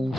Una,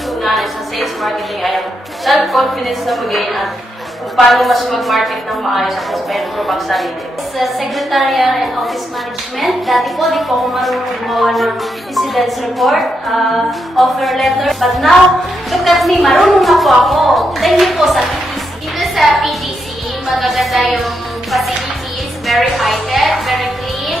sa sales marketing ay ang self-confidence na mag-gain at kung paano mas mag-market ng maayos at mas may improve sarili. Sa secretarial and office management, dati po di po ako marunong gumawa ng incidents report, uh, offer letter. But now, look at me, marunong na po ako. Thank you po sa PTC. Dito sa PDC, magaganda yung facilities, very high-tech, very clean,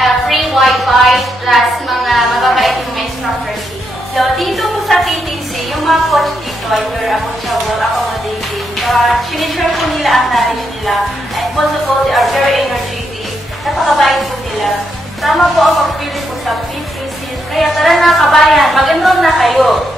uh, free wifi, plus mga mababait yung mga instructors dito. So, dito po sa PTC, yung mga coach dito ay very approachable, accommodating. Uh, sinishare po nila ang knowledge nila. And also po, they are very energetic. Napakabait po nila. Tama po ang pagpili po sa PTC. Kaya tara na, kabayan, mag-enroll na kayo.